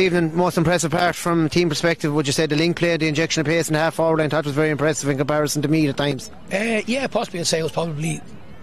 Evening, most impressive part from team perspective, would you say the link play, the injection of pace in the half forward line, that was very impressive in comparison to me at times? Uh, yeah, possibly I'd say it was probably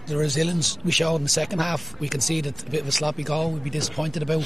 the resilience we showed in the second half. We conceded a bit of a sloppy goal. We'd be disappointed about.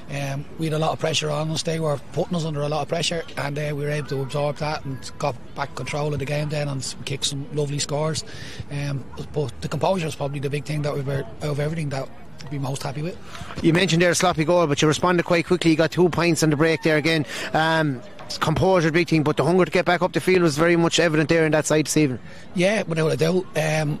Um, we had a lot of pressure on us. They were putting us under a lot of pressure, and uh, we were able to absorb that and got back control of the game then and kicked some lovely scores. Um, but the composure is probably the big thing that we were of everything that be most happy with. You mentioned there a sloppy goal, but you responded quite quickly. You got two points on the break there again. Um, composure, big thing, but the hunger to get back up the field was very much evident there in that side this evening. Yeah, without a doubt. Um,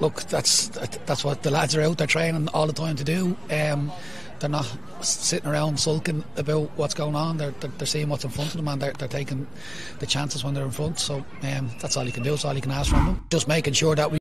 look, that's that's what the lads are out there training all the time to do. Um, they're not sitting around sulking about what's going on. They're, they're, they're seeing what's in front of them and they're, they're taking the chances when they're in front. So um, that's all you can do. It's all you can ask from them. Just making sure that we